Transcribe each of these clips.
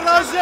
déranger.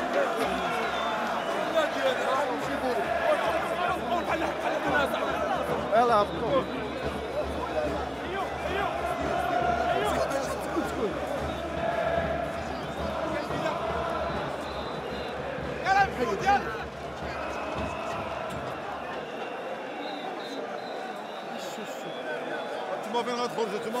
Tu m'en viendras trop, je te m'en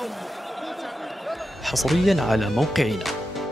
حصريا على موقعنا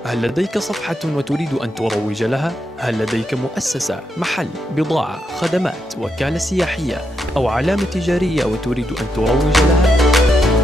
هل لديك صفحة وتريد أن تروج لها؟ هل لديك مؤسسة، محل، بضاعة، خدمات، وكالة سياحية أو علامة تجارية وتريد أن تروج لها؟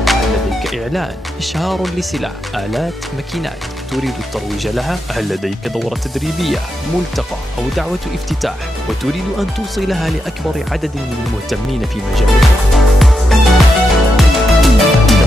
هل لديك إعلان، إشهار لسلع، آلات، ماكينات تريد الترويج لها؟ هل لديك دورة تدريبية، ملتقى أو دعوة افتتاح وتريد أن توصلها لأكبر عدد من المهتمين في مجالك؟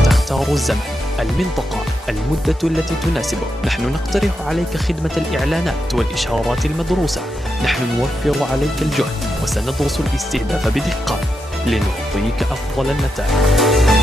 تختار الزمن المنطقة المدة التي تناسبك نحن نقترح عليك خدمة الإعلانات والإشهارات المدروسة. نحن نوفر عليك الجهد وسندرس الاستهداف بدقة. لنعطيك أفضل النتائج